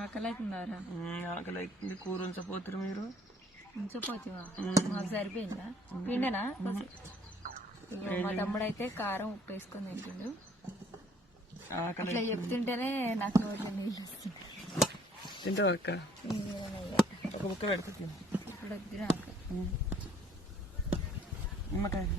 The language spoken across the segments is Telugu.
ఆకలి అవుతుందారా ఆకలి అవుతుంది కూర ఉంచపోతురు మీరు? ఉంచపోతివా? మాకు సరిపోయిందా? పిండనా? మా తమ్ముడు అయితే కారం ఉప్పు వేసుకొని తింటుండు. చెప్తుంటేనే నాకు నోట్లో నీళ్ళు వస్తుంది తింటావు అక్క. ఒక ముక్క ఇప్పుడు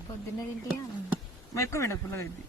పొద్దున్నే తింటే మా ఎక్కువ పుల్లగా అయింది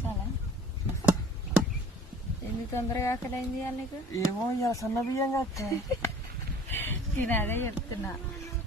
చాలా ఎందుకు తొందరగా ఆకలి అయింది నీకు? ఏమో ఇవాళ సన్న అక్క నేను అదే చెప్తున్నా.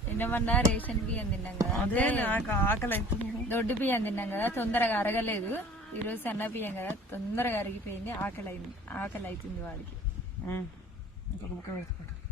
నిన్నమన్నా రేషన్ బియ్యం తిన్నాం కదా. అదే నాకు ఆకలి అవుతుంది దొడ్డు బియ్యం తిన్నాం కదా తొందరగా అరగలేదు. ఈరోజు సన్న బియ్యం కదా తొందరగా అరిగిపోయింది ఆకలి అయింది ఆకలి అవుతుంది వాడికి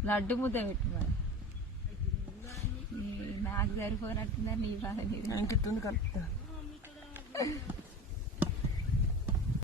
లడ్డు ముద్ద పెట్టు మరి. నాకు సరిపోనట్టుందా నీ నీది ఇంకెత్తుంది కలుపుతా.